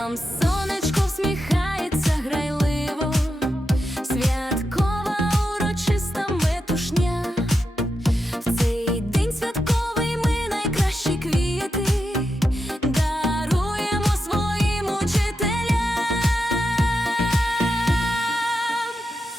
Нам сонечко всміхається грайливо, святкова урочиста метушня, в цей день святковий ми найкращі квіти, даруємо своїм учителям.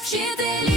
Вчителі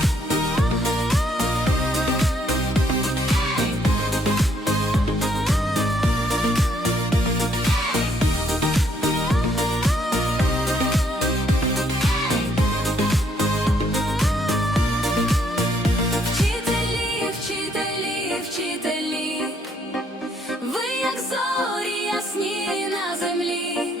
зорі ясні на землі,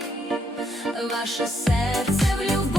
ваше серце в влюб.